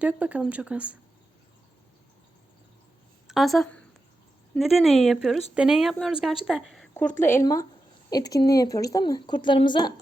Dök bakalım çok az. Asaf. Ne deneyi yapıyoruz? Deney yapmıyoruz gerçi de kurtlu elma etkinliği yapıyoruz değil mi? Kurtlarımıza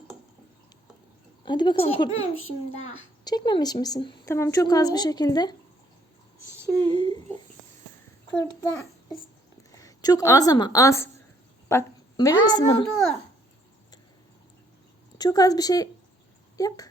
Hadi bakalım kurt Çekmemişim daha. çekmemiş misin? Tamam çok az bir şekilde. Şimdi kurda Çok az ama az. Bak verir misin bana? oldu. Çok az bir şey yap.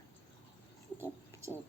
Yapacak.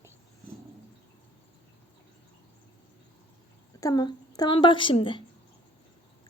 Tamam. Tamam bak şimdi.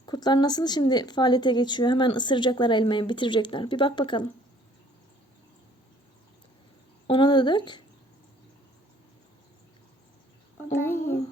Kurtlar nasıl şimdi faaliyete geçiyor? Hemen ısıracaklar elmayı, bitirecekler. Bir bak bakalım. Ona da dök. O da iyi.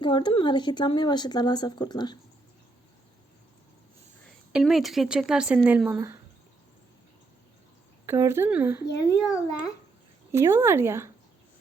Gördün mü? Hareketlenmeye başladılar asaf kurtlar. Elmayı tüketecekler senin elmanı. Gördün mü? Yemiyorlar. Yiyorlar ya.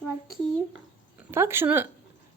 Bakayım. Bak şunu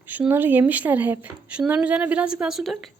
şunları yemişler hep. Şunların üzerine birazcık daha su dök.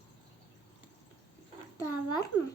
Daha var mı?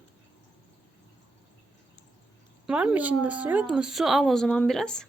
Var mı içinde su yok mu? Su al o zaman biraz.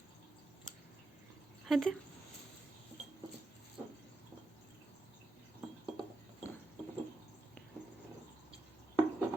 Hadi.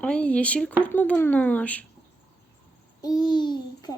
Ay yeşil kurt mu bunlar?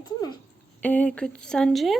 Kötü mü? Ee, kötü sence?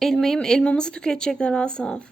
Elmayı elmamızı tüketecekler Asaf.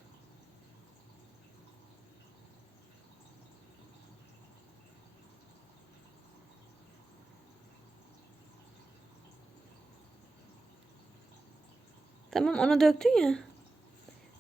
Tamam ona döktün ya.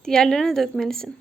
Diğerlerine dökmelisin.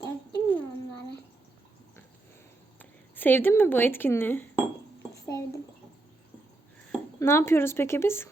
Döktüm ya onları. Sevdin mi bu etkinliği? Sevdim. Ne yapıyoruz peki biz?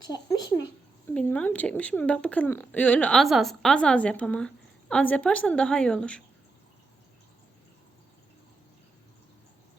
Çekmiş mi? Bilmem çekmiş mi? Bak bakalım. Öyle az az. Az az yap ama. Az yaparsan daha iyi olur.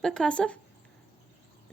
Bak Asaf.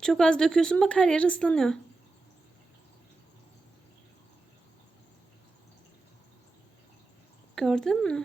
Çok az döküyorsun bak her yer ıslanıyor. Gördün mü?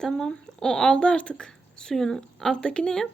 Tamam. O aldı artık suyunu. Alttaki ne yap?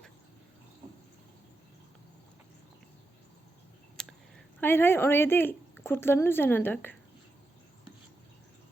Hayır hayır oraya değil. Kurtların üzerine dök.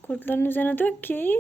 Kurtların üzerine dök ki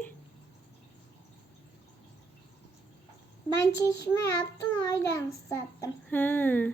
Ben çeşme yaptım o yüzden ıslattım. He,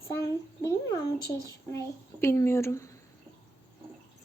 Sen bilmiyor musun çeşmeyi? bilmiyorum.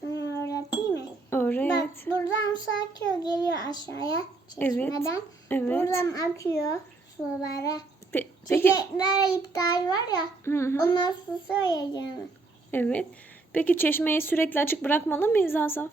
Sana öğreteyim mi? Öğret. Bak buradan su akıyor geliyor aşağıya çeşmeden. evet. Buradan akıyor sulara. Pe- peki Çiçeklere iptal var ya. Hı hı. Onlar susuyor ya canım. evet. Peki çeşmeyi sürekli açık bırakmalı mıyız Asaf?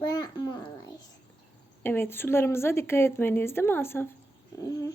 Bırakmalıyız. Evet, sularımıza dikkat etmeliyiz değil mi Asaf? Hı hı.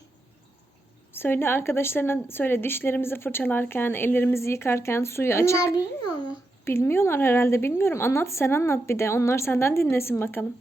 Söyle arkadaşlarına söyle dişlerimizi fırçalarken, ellerimizi yıkarken suyu açık. Onlar bilmiyor mu? Bilmiyorlar herhalde bilmiyorum. Anlat sen anlat bir de. Onlar senden dinlesin bakalım.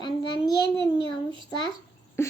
Benden niye dinliyormuşlar?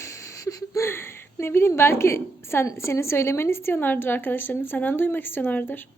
Ne bileyim belki sen senin söylemeni istiyorlardır arkadaşların. Senden duymak istiyorlardır.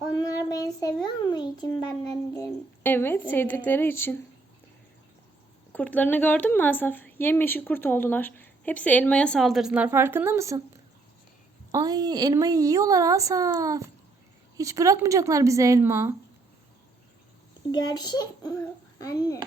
Onlar beni seviyor mu için benden din? Evet, sevdikleri için. Kurtlarını gördün mü Asaf? Yemyeşil kurt oldular. Hepsi elmaya saldırdılar. Farkında mısın? Ay, elmayı yiyorlar Asaf. Hiç bırakmayacaklar bize elma. Gerçek mi? Anne.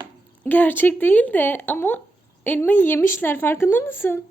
Gerçek değil de ama elmayı yemişler. Farkında mısın?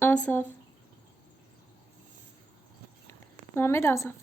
Asaf. Muhammed Asaf.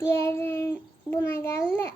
Diğerin buna geldi.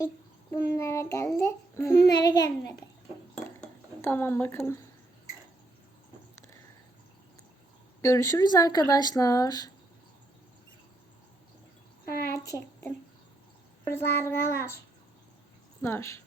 İlk bunlara geldi. Bunlara gelmedi. Tamam bakalım. Görüşürüz arkadaşlar. Ha çektim. Burada argalar. Lar.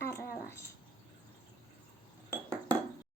Argalar.